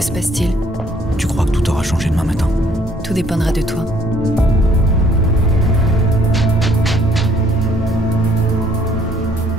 Que se passe-t-il Tu crois que tout aura changé demain matin Tout dépendra de toi.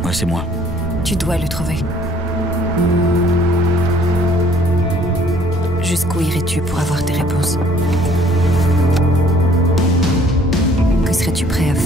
Ouais, c'est moi. Tu dois le trouver. Jusqu'où irais-tu pour avoir tes réponses? Que serais-tu prêt à faire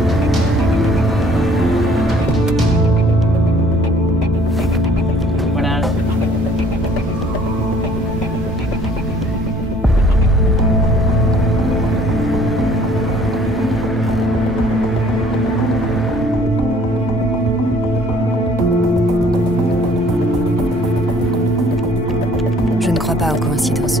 crois pas aux coïncidences.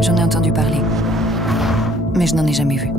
J'en ai entendu parler. Mais je n'en ai jamais vu.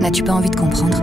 N'as-tu pas envie de comprendre?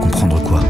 Comprendre quoi?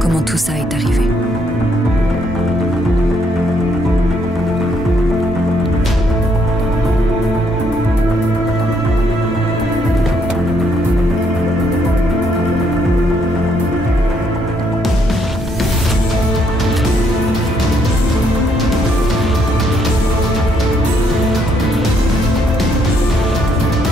Comment tout ça est arrivé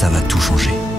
Ça va tout changer.